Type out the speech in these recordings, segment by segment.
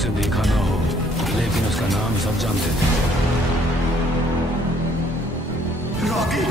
उसे देखा ना हो। लेकिन उसका नाम सब जानते थे। रॉकी!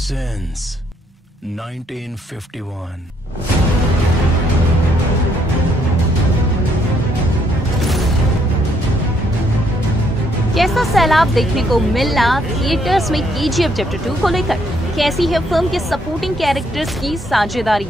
Since 1951. कैसा सैलाब देखने को मिलना थिएटर्स में केजीएफ चैप्टर टू को लेकर। कैसी है फ़िल्म के सपोर्टिंग कैरेक्टर्स की साझेदारी।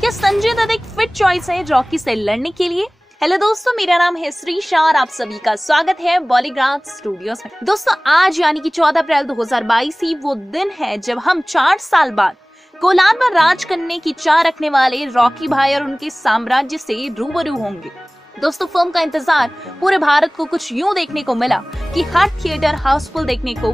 क्या संजय दत्त एक फिट चॉइस है रॉकी से लड़ने के लिए? हेलो दोस्तों, मेरा नाम है श्रीशा और आप सभी का स्वागत है बॉलीग्राफ स्टूडियोज में। दोस्तों, आज यानी कि 14 अप्रैल 2022 ही वो दिन है जब हम चार साल बाद कोलार पर राज करने की चाह रखने वाले रॉकी भाई और उनके साम्राज्य से रूबरू होंगे। दोस्तों, फ़िल्म का इंतज़ार पूरे भारत को कुछ यूँ देखने को मिला कि हर थिएटर हाउसफुल देखने को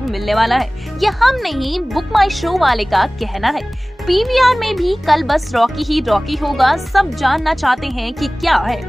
मिलने वाला है। ये हम नहीं बुक माई शो वाले का कहना है। पीवीआर में भी कल बस रॉकी ही रॉकी होगा। सब जानना चाहते हैं कि क्या है।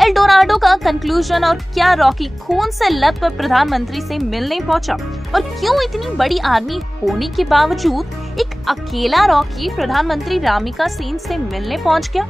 एल डोराडो का कंक्लूजन और क्या रॉकी खून से लत पर प्रधानमंत्री से मिलने पहुँचा? और क्यों इतनी बड़ी आर्मी होने के बावजूद एक अकेला रॉकी प्रधानमंत्री रामिका सेन से मिलने पहुँच गया?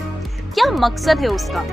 क्या मकसद है उसका?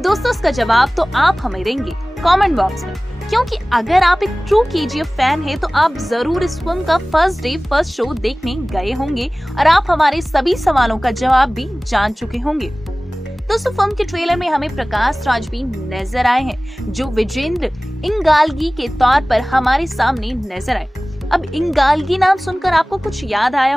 दोस्तों, इसका जवाब तो आप हमें देंगे कमेंट बॉक्स में। क्योंकि अगर आप एक ट्रू के फ़ैन है तो आप ज़रूर इस फ़िल्म का फ़र्स्ट डे फ़र्स्ट शो देखने गए होंगे और आप हमारे सभी सवालों का जवाब भी जान चुके होंगे। दोस्तों फ़िल्म के ट्रेलर में हमें प्रकाश राज भी नज़र आए हैं, जो विजेंद्र इंगालगी के तौर पर हमारे सामने नज़र आए। अब इंगालगी नाम सुनकर आपको कुछ याद आया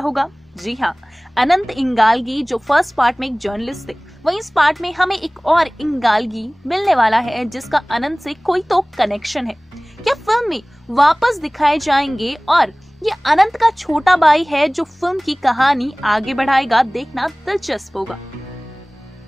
होगा? जी हाँ अनंत इंगालगी, जो फ़र्स्ट पार्ट में एक जर्नलिस्ट थे। वहीं इस पार्ट में हमें एक और इंगालगी मिलने वाला है, जिसका अनंत से कोई तो कनेक्शन है। क्या फ़िल्म में वापस दिखाए जाएँगे और ये अनंत का छोटा भाई है, जो फ़िल्म की कहानी आगे बढ़ाएगा, देखना दिलचस्प होगा।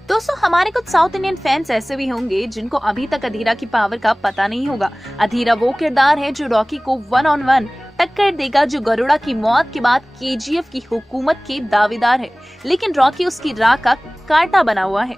दोस्तों, हमारे कुछ साउथ इंडियन फैंस ऐसे भी होंगे, जिनको अभी तक अधीरा की पावर का पता नहीं होगा। अधीरा वो किरदार है, जो रॉकी को वन ऑन वन टक्कर देगा जो गरुड़ा की मौत के बाद केजीएफ की हुकूमत के दावेदार है। लेकिन रॉकी उसकी राह का कांटा बना हुआ है।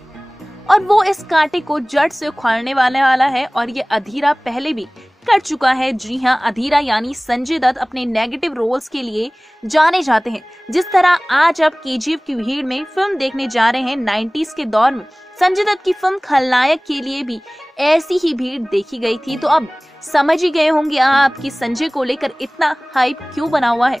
और वो इस कांटे को जड़ से उखाड़ने वाले वाला है और ये अधीरा पहले भी कर चुका है। जी हाँ अधीरा यानी संजय दत्त अपने नेगेटिव रोल्स के लिए जाने जाते हैं। जिस तरह आज आप केजीएफ की भीड़ में फ़िल्म देखने जा रहे हैं 90s के दौर में, संजय दत्त की फ़िल्म खलनायक के लिए भी ऐसी ही भीड़ देखी गई थी। तो अब समझ ही गए होंगे आप कि संजय को लेकर इतना हाइप क्यों बना हुआ है।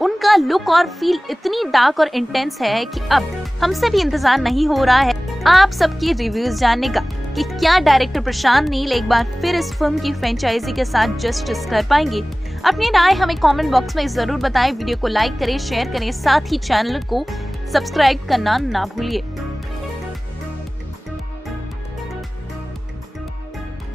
उनका लुक और फील इतनी डार्क और इंटेंस है कि अब हमसे भी इंतज़ार नहीं हो रहा है। आप सबके रिव्यूज़ जानने का कि क्या डायरेक्टर प्रशांत नील एक बार फिर इस फ़िल्म की फ्रेंचाइजी के साथ जस्टिस कर पाएँगे? अपनी राय हमें कमेंट बॉक्स में ज़रूर बताएँ। वीडियो को लाइक करें शेयर करें। साथ ही चैनल को सब्सक्राइब करना ना भूलिए।